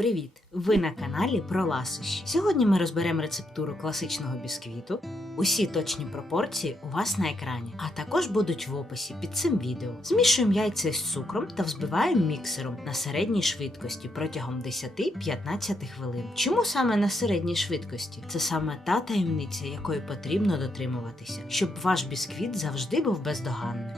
Привіт! Ви на каналі про ласощі. Сьогодні ми розберемо рецептуру класичного бісквіту. Усі точні пропорції у вас на екрані, а також будуть в описі під цим відео. Змішуємо яйця з цукром та взбиваємо міксером на середній швидкості протягом 10-15 хвилин. Чому саме на середній швидкості? Це саме та таємниця, якої потрібно дотримуватися, щоб ваш бісквіт завжди був бездоганним.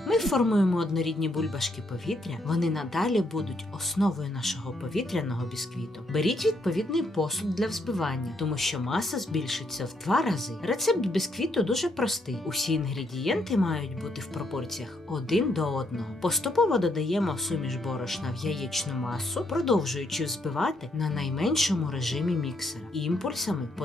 Ми формуємо однорідні бульбашки повітря, вони надалі будуть основою нашого повітряного бісквіту. Беріть відповідний посуд для взбивання, тому що маса збільшиться в два рази. Рецепт бісквіту дуже простий. Усі інгредієнти мають бути в пропорціях один до одного. Поступово додаємо суміш борошна в яєчну масу, продовжуючи взбивати на найменшому режимі міксера імпульсами по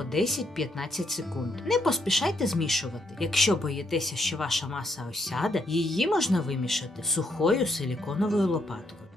10-15 секунд. Не поспішайте змішувати. Якщо боїтеся, що ваша маса осяде, її можна вимішати сухою силіконовою лопаткою.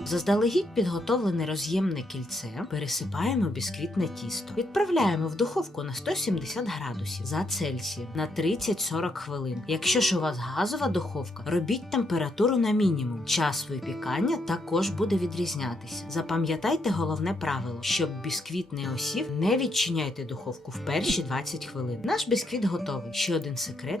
Заздалегідь підготовлене роз'ємне кільце пересипаємо бісквітне тісто. Відправляємо в духовку на 170 градусів за Цельсієм на 30-40 хвилин. Якщо ж у вас газова духовка, робіть температуру на мінімум. Час випікання також буде відрізнятися. Запам'ятайте головне правило: щоб бісквіт не осів, не відчиняйте духовку в перші 20 хвилин. Наш бісквіт готовий. Ще один секрет,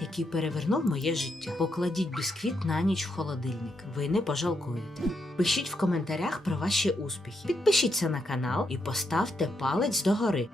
який перевернув моє життя. Покладіть бісквіт на ніч в холодильник. Ви не пожалкуєте. Пишіть в коментарях про ваші успіхи. Підпишіться на канал і поставте палець догори.